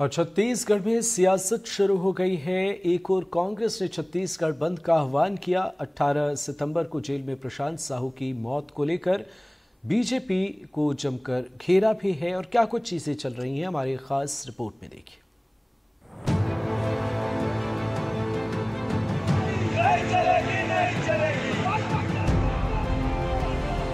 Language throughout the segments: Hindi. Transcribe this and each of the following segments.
और छत्तीसगढ़ में सियासत शुरू हो गई है। एक और कांग्रेस ने छत्तीसगढ़ बंद का आह्वान किया। 18 सितंबर को जेल में प्रशांत साहू की मौत को लेकर बीजेपी को जमकर घेरा भी है। और क्या कुछ चीज़ें चल रही हैं, हमारी खास रिपोर्ट में देखिए।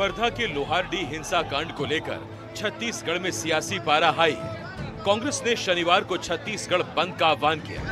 कवर्धा के लोहारडी हिंसा कांड को लेकर छत्तीसगढ़ में सियासी पारा हाई। कांग्रेस ने शनिवार को छत्तीसगढ़ बंद का आह्वान किया।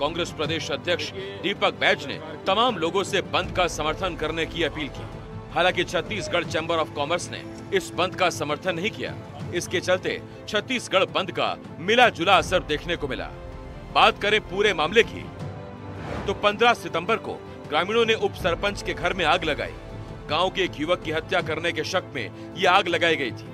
कांग्रेस प्रदेश अध्यक्ष दीपक बैज ने तमाम लोगों से बंद का समर्थन करने की अपील की। हालाँकि छत्तीसगढ़ चैम्बर ऑफ़ कॉमर्स ने इस बंद का समर्थन नहीं किया। इसके चलते छत्तीसगढ़ बंद का मिला जुला असर देखने को मिला। बात करें पूरे मामले की तो 15 सितंबर को ग्रामीणों ने उप सरपंच के घर में आग लगाई। गाँव के एक युवक की हत्या करने के शक में ये आग लगाई गई थी।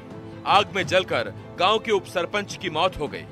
आग में जलकर गाँव के उप सरपंच की मौत हो गई।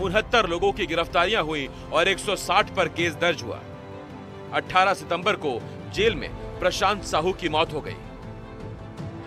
उनहत्तर लोगों की गिरफ्तारियाँ हुई और 160 पर केस दर्ज हुआ। 18 सितंबर को जेल में प्रशांत साहू की मौत हो गई।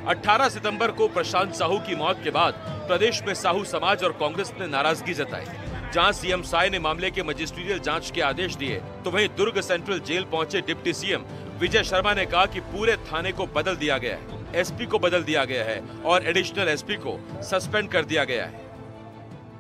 18 सितंबर को प्रशांत साहू की मौत के बाद प्रदेश में साहू समाज और कांग्रेस ने नाराज़गी जताई। जहाँ सीएम साय ने मामले के मजिस्ट्रियल जाँच के आदेश दिए तो वहीं दुर्ग सेंट्रल जेल पहुँचे डिप्टी सीएम विजय शर्मा ने कहा कि पूरे थाने को बदल दिया गया है। एसपी को बदल दिया गया है और एडिशनल एसपी को सस्पेंड कर दिया गया है।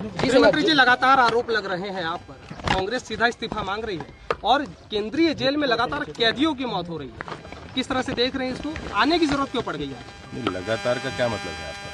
मुख्यमंत्री जी लगातार आरोप लग रहे हैं आप पर। कांग्रेस सीधा इस्तीफा मांग रही है और केंद्रीय जेल में लगातार कैदियों की मौत हो रही है। किस तरह से देख रहे हैं इसको? आने की ज़रूरत क्यों पड़ गई है लगातार का क्या मतलब है आपका?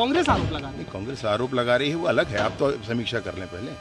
कांग्रेस आरोप लगा रही कांग्रेस आरोप लगा रही है वो अलग है। आप तो समीक्षा कर लें पहले।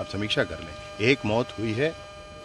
आप समीक्षा कर लें। एक मौत हुई है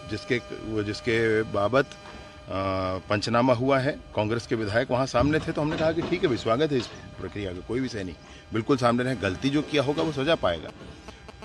जिसके वो जिसके बाबत पंचनामा हुआ है। कांग्रेस के विधायक वहाँ सामने थे तो हमने कहा कि ठीक है भी स्वागत है इस प्रक्रिया का कोई विषय नहीं। बिल्कुल सामने रहे। गलती जो किया होगा वो सजा पाएगा।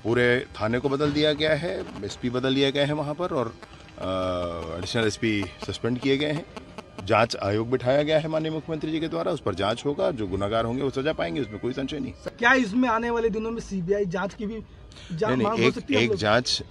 पूरे थाने को बदल दिया गया है एसपी बदल दिया गया है वहाँ पर और एडिशनल एसपी सस्पेंड किए गए हैं। जाँच आयोग बिठाया गया है माननीय मुख्यमंत्री जी के द्वारा। उस पर जाँच होगा जो गुनागार होंगे वो सजा पाएँगे उसमें कोई संशय नहीं। क्या इसमें आने वाले दिनों में सीबीआई जाँच की भी जाँच नहीं नहीं एक एक जाँच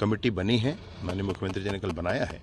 कमेटी बनी है माननीय मुख्यमंत्री जी ने कल बनाया है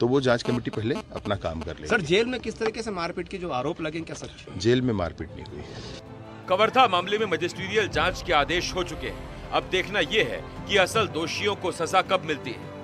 तो वो जाँच कमेटी पहले अपना काम कर ले सर जेल में किस तरीके से मारपीट के जो आरोप लगे क्या सच जेल में मारपीट नहीं हुई है। कवर्धा मामले में मजिस्ट्रियल जाँच के आदेश हो चुके हैं। अब देखना यह है कि असल दोषियों को सजा कब मिलती है।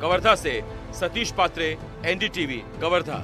कवर्धा से सतीश पात्रे एनडीटीवी कवर्धा